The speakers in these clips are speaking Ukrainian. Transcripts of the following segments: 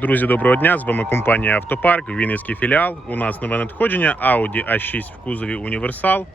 Друзі, доброго дня! З вами компанія Автопарк, Вінницький філіал. У нас нове надходження Audi A6 в кузові Універсал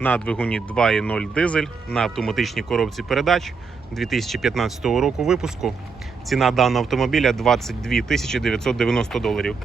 на двигуні 2.0 дизель на автоматичній коробці передач 2015 року випуску. Ціна даного автомобіля 22 990 доларів.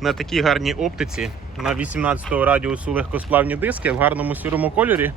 На такій гарній оптиці на 18 радіусу легкосплавні диски в гарному сірому кольорі.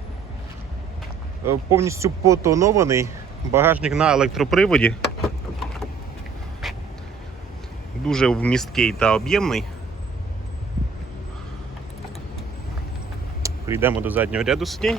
Е, Повністю потонований багажник на електроприводі. Дуже вмісткий та об'ємний. Прийдемо до заднього ряду сидінь.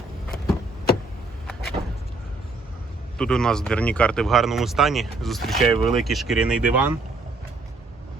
Тут у нас дверні карти в гарному стані. Зустрічає великий шкіряний диван.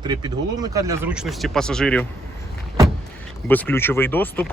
Три підголовника для зручності пасажирів. Безключовий доступ.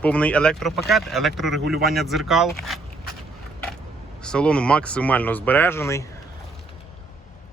Повний електропакет, електрорегулювання дзеркал. Салон максимально збережений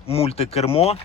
мультикермо,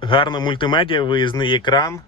гарна мультимедіа, виїзний екран,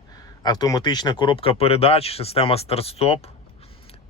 автоматична коробка передач, система старт-стоп,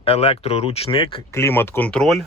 електроручник, клімат-контроль.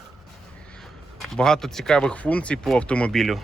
Багато цікавих функцій по автомобілю.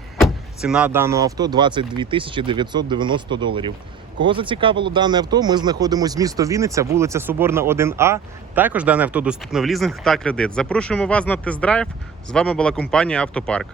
Ціна даного авто 22 990 доларів. Кого зацікавило дане авто, ми знаходимося місто Вінниця, вулиця Соборна, 1А. Також дане авто доступно в лізинг та кредит. Запрошуємо вас на тест-драйв. З вами була компанія Автопарк.